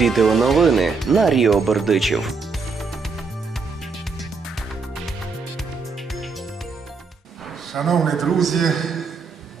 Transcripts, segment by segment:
Відеоновини на Ріо Бердичів. Шановні друзі,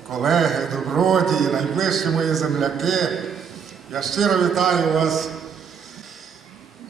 колеги, добродії, найближчі мої земляки, я щиро вітаю вас.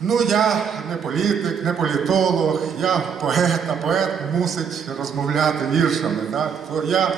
Ну, я не політик, не політолог, я поет, а поет мусить розмовляти віршами. Так? То я,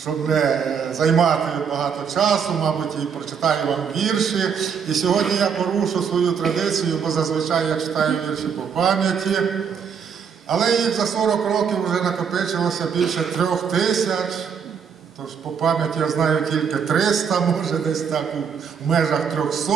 щоб не е, займати багато часу, мабуть, і прочитаю вам вірші. І сьогодні я порушу свою традицію, бо зазвичай я читаю вірші по пам'яті. Але їх за 40 років вже накопичилося більше трьох тисяч. Тож по пам'яті я знаю тільки 300, може десь так у межах 300.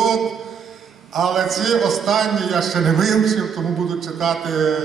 Але ці останні я ще не вивчив, тому буду читати е,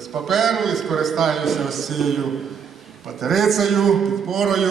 з паперу і скористаюся ось цією патерицею, підпорою.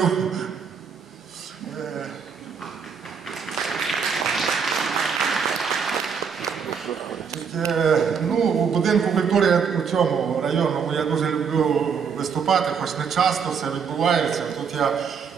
Е, ну, у будинку культури у цьому районному я дуже люблю виступати, хоч не часто це відбувається. Тут я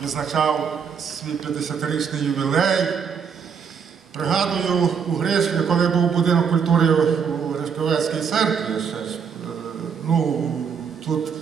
відзначав свій 50-річний ювілей. Пригадую, у Гришкові, коли був будинок культури у Гришковецькій церкві, ще е, ну, тут,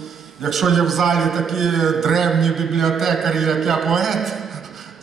якщо є в залі такі древні бібліотекарі, як я поет,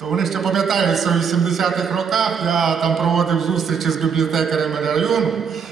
то вони ще пам'ятають, що в 80-х роках я там проводив зустрічі з бібліотекарями району.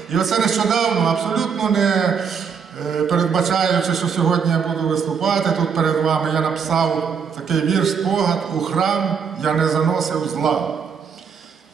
І оце нещодавно, абсолютно не е, передбачаючи, що сьогодні я буду виступати тут перед вами, я написав такий вірш спогад у храм я не заносив зла.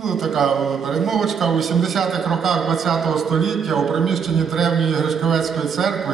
Ну, така е, передмовочка. У 80-х роках ХХ століття у приміщенні древньої Гришковецької церкви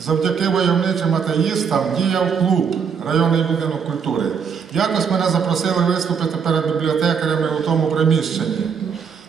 завдяки войовничим атеїстам діяв клуб, районний будинок культури. Якось мене запросили виступити перед бібліотекарями у тому приміщенні.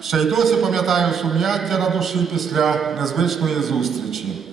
Ще й досі пам'ятаю сум'яття на душі після незвичної зустрічі.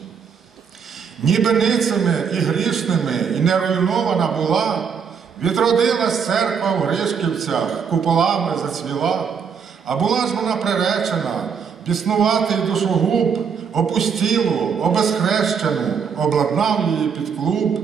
Ніби ницими і грішними і не руйнована була, відродилась церква в Гришківцях, куполами зацвіла, а була ж вона приречена, біснуватий душогуб, опустілу, обезхрещену, обладнав її під клуб.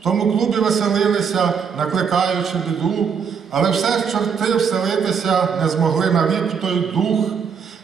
В тому клубі веселилися, накликаючи біду, але все ж чорти вселитися не змогли навік той дух.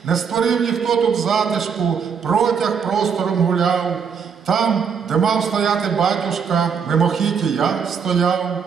Не створив ніхто тут затишку, протяг простором гуляв. Там, де мав стояти батюшка, мимохіті я стояв.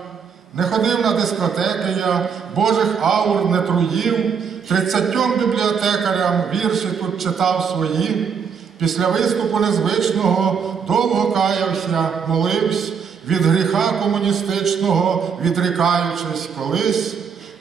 Не ходив на дискотеки я, Божих аур не труїв, тридцятьом бібліотекарям вірші тут читав свої. Після виступу незвичного довго каявся, молився, від гріха комуністичного, відрікаючись колись.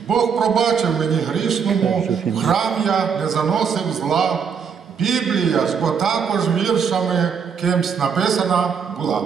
Бог пробачив мені грішному, храм я не заносив зла. Біблія ж, бо також віршами кимсь написана була.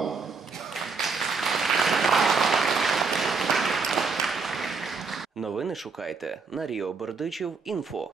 Новини шукайте на Ріо Бердичів. Інфо.